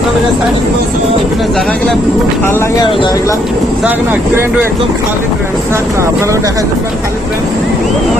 আপোনালোকে চাই থাকিব এইপিনে জেগাবিলাক বহুত ভাল লাগে আৰু জেগাবিলাক। চাওক না ট্ৰেইনটো একদম খালী ট্ৰেইন চাওক না আপোনালোকে দেখাই যেনিবা খালী ট্ৰেইন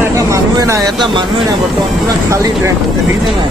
এটা মানুহে নাই এটা মানুহে নাই বৰ্তমান পুৰা খালী ট্ৰেইন দেখিছে নাই?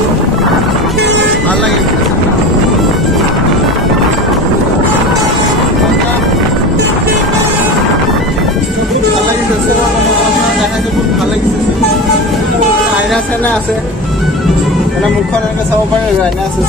আইনা আছে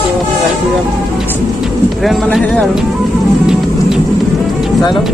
ট্ৰেইন মানে সেয়াই আৰু চাই লওক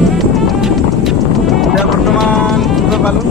এতিয়া বৰ্তমান কিবা পালোঁ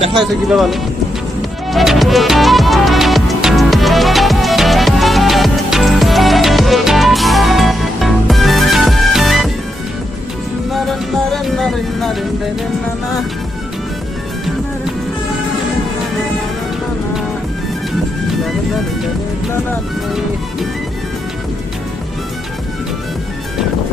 দেখাইছে কিবা পালোঁ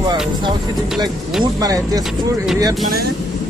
ক'ব আৰু। চাউল খেতিবিলাক বহুত মানে তেজপুৰ এৰিয়াত মানে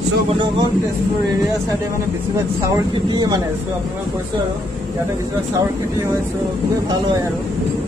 চ' বন্ধুসকল তেজপুৰ এৰিয়া চাইডে মানে বেছিভাগ চাউল খেতিয়ে মানে চ' আপোনালোকক কৈছোঁ আৰু। ইয়াতে বেছিভাগ চাউল খেতি হয় চ' খুবেই ভাল হয় আৰু।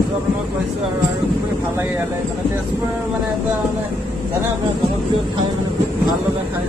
চ' আপোনালোকক কৈছোঁ আৰু আৰু খুবেই ভাল লাগে ইয়াতে মানে তেজপুৰৰ মানে এটা মানে জানে আপোনাৰ জনপ্ৰিয় ঠাই মানে ভাল লগা ঠাই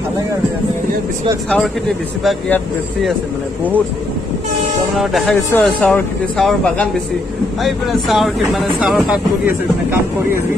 ভাল লাগে আৰু ইয়াতে। ইয়াত বেছিভাগ চাউল খেতি বেছিভাগ ইয়াত বেছি আছে মানে বহুত। দেখাই দিছোঁ আৰু চাহৰ খেতি চাহৰ বাগান বেছি। এইপিনে চাহৰ খেতি মানে চাহৰ পাত কৰি আছে মানে কাম কৰি আছে।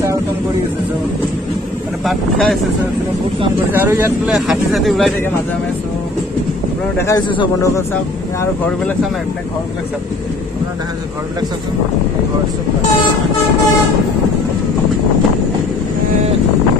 চাহৰ কাম কৰি আছে মানে পাত খাই আছে বহুত কাম কৰিছে। আৰু ইয়াত বোলে হাতী চাতী ওলাই থাকে মাজে মাজে চ' আপোনালোকক দেখাই দিছোঁ চব বন্ধুসকল চাওক। আৰু ঘৰবিলাক চাওক না এইপিনে ঘৰবিলাক চাওক আপোনালোকক দেখাই দিছোঁ ঘৰবিলাক চাওকচোন ঘৰ চব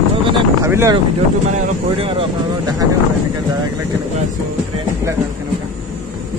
মই মানে ভাবিলোঁ আৰু ভিডিঅ'টো মানে অলপ কৰি দিওঁ আৰু আপোনালোকক দেখাই দিওঁ এনেকৈ জেগাবিলাক কেনেকুৱা আছে।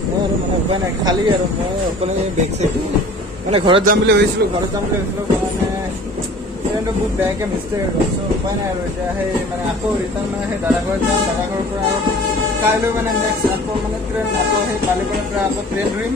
মই আৰু মানে উপায় নাই খালী আৰু মই অকলে বেগ চেগ মানে ঘৰত যাম বুলি ভাবিছিলোঁ ঘৰত যাম বুলি ভাবিছিলোঁ ট্ৰেইনটো বহুত বেয়াকৈ মিষ্টেক হৈ গ'ল চ' উপায় নাই আৰু এতিয়া সেই মানে আকৌ ৰিটাৰ্ণ মানে সেই দাদাঘৰত যাম দাদাঘৰৰ পৰা আৰু কাইলৈ মানে নেক্সট আকৌ মানে ট্ৰেইন আকৌ সেই বালিপাৰাৰ পৰা আকৌ ট্ৰেইন ধৰিম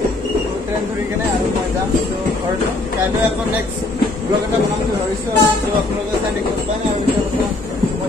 ট্ৰেইন ধৰি কেনে আৰু মই যাম চ' ঘৰত কাইলৈ আকৌ নেক্সট ব্লগ এটা বনাম বুলি ভাবিছোঁ আৰু আপোনালোকে চাই থাকিব উপায় নাই আৰু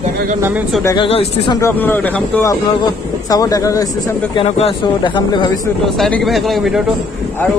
ডেকাৰগাঁও নামিম চ' ডেকাৰগাঁও ষ্টেচনটো আপোনালোকক দেখাম। তো আপোনালোকক চাব ডেকাৰগাঁও ষ্টেচনটো কেনেকুৱা চ' দেখাম বুলি ভাবিছোঁ। তো চাই থাকিব একেলগে ভিডিঅ'টো। আৰু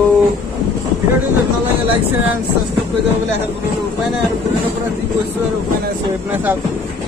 ভিডিঅ'টো যদি ভাল লাগে লাইক শ্বেয়াৰ এণ্ড ছাবস্ক্ৰাইব কৰি যাব বুলি আশা কৰিলোঁ উপায় নাই আৰু পুৰণিৰ পৰা যি কৈছোঁ আৰু উপায় নাই। চ' এইপিনে চাওক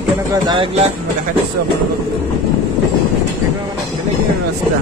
কেনেকুৱা জেগাবিলাক মই দেখাই দিছোঁ আপোনালোকক। মানে বেলেগ ৰাস্তা।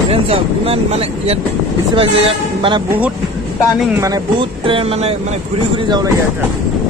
ট্ৰেইন চাওক কিমান মানে ইয়াত বেছিভাগ জেগাত মানে বহুত টাৰ্ণিং মানে বহুত ট্ৰেইন মানে মানে ঘূৰি ঘূৰি আছে মানে বহুত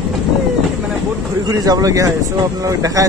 ঘূৰি ঘূৰি যাবলগীয়া হয়। চ' আপোনালোকক দেখাই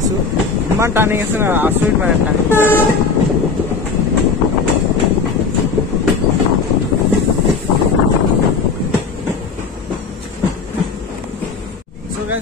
ইমান টাৰ্ণিং আছে ন আচৰিত মানে টাৰ্ণিং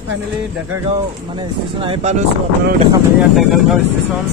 ফাইনেলি ডেকাৰগাঁও মানে ষ্টেচন আহি পালোঁ। চ' আপোনালোকক দেখাম ইয়াত ডেকাৰগাঁও ষ্টেচন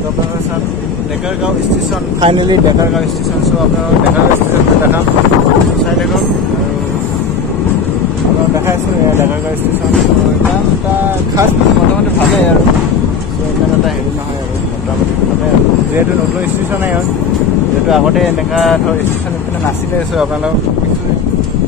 চ' আপোনালোকে চাওক Dekargaon station finally Dekargaon station চ' আপোনালোকক ডেকাৰগাঁও ষ্টেচনটো দেখাম। চাই থাকক। এয়া ডেকাৰগাঁও ষ্টেচন চ' ভালেই আৰু যিহেতু নতুন যিহেতু আগতে এনেকুৱা ধৰ ষ্টেচন ইপিনে নাছিলে চ' আপোনালোকক কৈছোঁ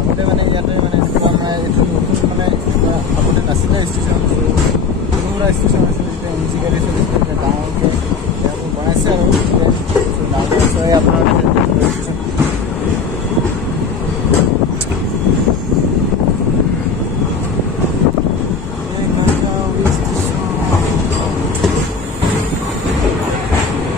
আগতে মানে ইয়াতে মানে এনেকুৱা এইটো নতুন মানে আগতে নাছিলে ষ্টেচন সৰু ষ্টেচন আছিলে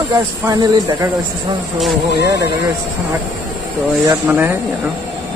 ফাইনেলি ডেকাৰগাঁও ষ্টেচন চ' এয়াই ডেকাৰগাঁও ষ্টেচন হয় ইয়াত মানে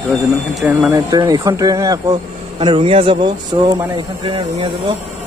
আৰু যিমানখিনি ট্ৰেইন মানে ট্ৰেইন এইখন ট্ৰেইনে আকৌ মানে ৰঙিয়া যাব। চ' মানে এইখন ট্ৰেইনে ৰঙিয়া যাব।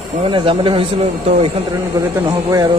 মই মানে যাম বুলি ভাবিছিলোঁ তো এইখন ট্ৰেইনত গ'লেতো নহ'বই আৰু।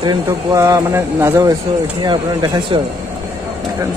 ট্ৰেইনটো পোৱা মানে নাযাওঁ চ' এইখিনি আপোনাক দেখাইছোঁ আৰু। ট্ৰেইন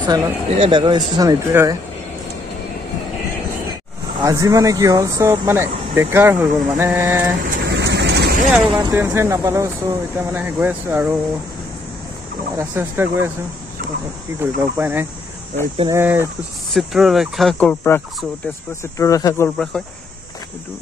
ডেকাৰগাঁও ষ্টেচন এইটোৱে হয়। আজি মানে কি হ'ল চব মানে বেকাৰ হৈ গ'ল। মানে এই আৰু মানে ট্ৰেইন চেইন নাপালোঁ চ' এতিয়া মানে গৈ আছোঁ আৰু। ৰাস্তা ৰাস্তাই গৈ আছোঁ। কি কৰিবা উপায় নাই। আৰু ইপিনে এইটো চিত্ৰৰেখা কলপ্ৰাক চ' তেজপুৰ চিত্ৰৰেখা কলপ্ৰাক হয়। এইটো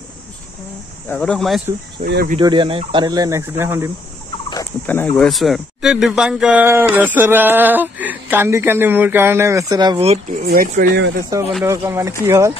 আগতে সোমাইছোঁ চ' ইয়াৰ ভিডিঅ' দিয়া নাই। পাৰিলে নেক্সট দিনাখন দিম। কান্দি কান্দি মোৰ কাৰণে বেচেৰা বহুত ৱেইট কৰি চব বন্ধুসকল মানে কি হ'ল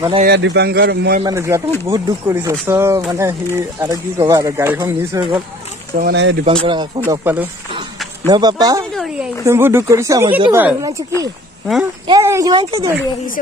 মানে এয়া দীপাংকৰ মই মানে যোৱাটো বহুত দুখ কৰিছোঁ। চ' মানে সি আৰু কি ক'বা আৰু গাড়ীখন মিছ হৈ গ'ল। চ' মানে সেই দীপাংকৰ আকৌ লগ পালোঁ। ন পাপা তুমি বহুত দুখ কৰিছা মই যোৱা পাই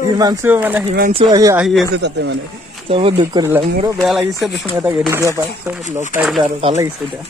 হিমাংশু মানে হিমাংশু আহি আহি আছে তাতে মানে চব বহুত দুখ কৰিলে মোৰো বেয়া লাগিছে দেচোন এটা এৰি যোৱা পাই চব লগ পাই দিলে আৰু ভাল লাগিছে এতিয়া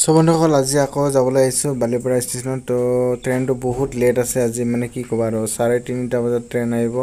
চ' বন্ধুসকল আজি আকৌ যাবলৈ আহিছোঁ বালিপাৰা ষ্টেচনত তো ট্ৰেইনটো বহুত লেট আছে আজি মানে কি ক'বা আৰু চাৰে তিনিটা বজাত ট্ৰেইন আহিব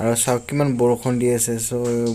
আৰু চাওক কিমান বৰষুণ দি আছে চ'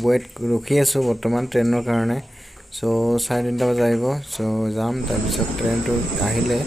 ৱেইট ৰখি আছোঁ বৰ্তমান ট্ৰেইনৰ কাৰণে চ' চাৰে তিনিটা বজাত আহিব চ' যাম তাৰপিছত ট্ৰেইনটো আহিলে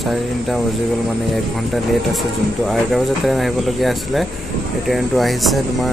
চাৰে তিনিটা বাজি গ'ল মানে এক ঘণ্টা লেট আছে যোনটো আঢ়ৈটা বজাত ট্ৰেইন আহিবলগীয়া আছিলে এই ট্ৰেইনটো আহিছে তোমাৰ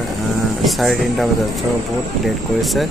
চাৰে তিনিটা বজাত চ' বহুত লেট কৰিছে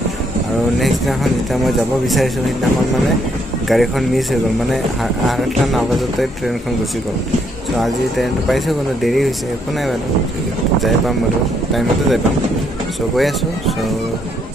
আৰু নেক্সট দিনাখন যেতিয়া মই যাব বিচাৰিছোঁ সেইদিনাখন মানে গাড়ীখন মিছ হৈ গ'ল মানে আঢ়ৈটা নাবাজতে ট্ৰেইনখন গুচি গ'ল চ' আজি ট্ৰেইনটো পাইছোঁ কিন্তু দেৰি হৈছে একো নাই বাৰু। যাই পাম বাৰু টাইমতে যাই পাম। চ' গৈ আছোঁ চ'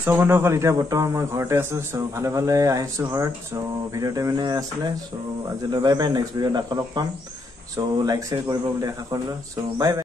চ' বন্ধুসকল এতিয়া বৰ্তমান মই ঘৰতে আছোঁ চ' ভালে ভালে আহিছোঁ ঘৰত। চ' ভিডিঅ'তে মানে আছিলে চ' আজিলৈ বাই বাই নেক্সট ভিডিঅ'ত আকৌ লগ পাম। চ' লাইক শ্বেয়াৰ কৰিব বুলি আশা কৰিলোঁ চ' বাই বাই।